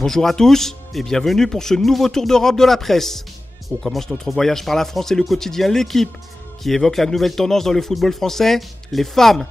Bonjour à tous et bienvenue pour ce nouveau tour d'Europe de la presse. On commence notre voyage par la France et le quotidien L'équipe, qui évoque la nouvelle tendance dans le football français, les femmes.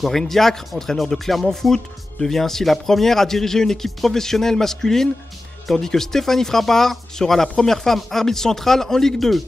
Corinne Diacre, entraîneur de Clermont Foot, devient ainsi la première à diriger une équipe professionnelle masculine, tandis que Stéphanie Frappard sera la première femme arbitre centrale en Ligue 2.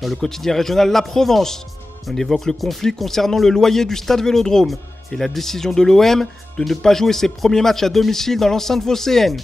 Dans le quotidien régional La Provence, on évoque le conflit concernant le loyer du stade Vélodrome et la décision de l'OM de ne pas jouer ses premiers matchs à domicile dans l'enceinte phocéenne.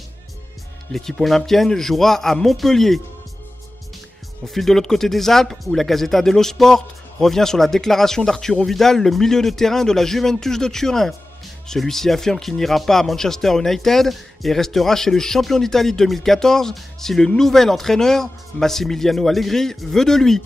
L'équipe olympienne jouera à Montpellier. On file de l'autre côté des Alpes où la Gazzetta dello Sport revient sur la déclaration d'Arturo Vidal, le milieu de terrain de la Juventus de Turin. Celui-ci affirme qu'il n'ira pas à Manchester United et restera chez le champion d'Italie 2014 si le nouvel entraîneur, Massimiliano Allegri, veut de lui.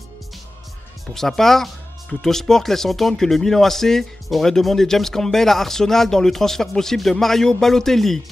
Pour sa part, tout sport laisse entendre que le Milan AC aurait demandé James Campbell à Arsenal dans le transfert possible de Mario Balotelli.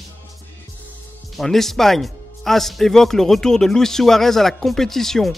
En Espagne, As évoque le retour de Luis Suarez à la compétition.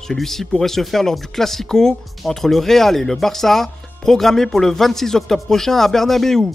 Celui-ci pourrait se faire lors du Classico entre le Real et le Barça, programmé pour le 26 octobre prochain à Bernabeu.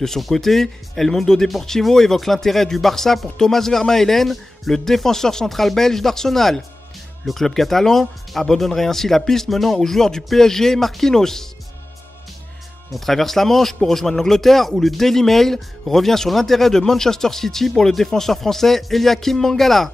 De son côté, El Mundo Deportivo évoque l'intérêt du Barça pour Thomas Vermaelen, le défenseur central belge d'Arsenal. Le club catalan abandonnerait ainsi la piste menant au joueur du PSG Marquinhos. On traverse la Manche pour rejoindre l'Angleterre où le Daily Mail revient sur l'intérêt de Manchester City pour le défenseur français Eliakim Mangala.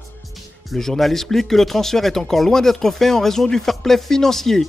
Le journal explique que le transfert est encore loin d'être fait en raison du fair play financier.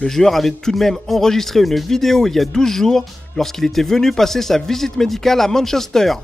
Le joueur avait tout de même enregistré une vidéo il y a 12 jours lorsqu'il était venu passer sa visite médicale à Manchester.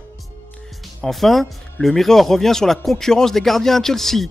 Enfin, le Mirror revient sur la concurrence des gardiens à Chelsea.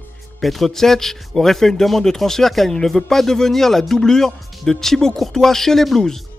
Petro Cech aurait fait une demande de transfert car il ne veut pas devenir la doublure de Thibaut Courtois chez les Blues.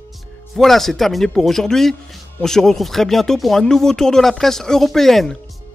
Voilà, c'est terminé pour aujourd'hui. On se retrouve très bientôt pour un nouveau tour de la presse européenne.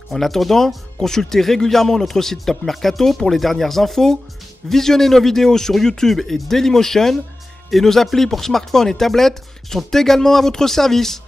En attendant, consultez régulièrement notre site Top Mercato pour les dernières infos, visionnez nos vidéos sur YouTube et Dailymotion, et nos applis pour smartphone et tablette sont également à votre service.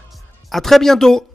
A très bientôt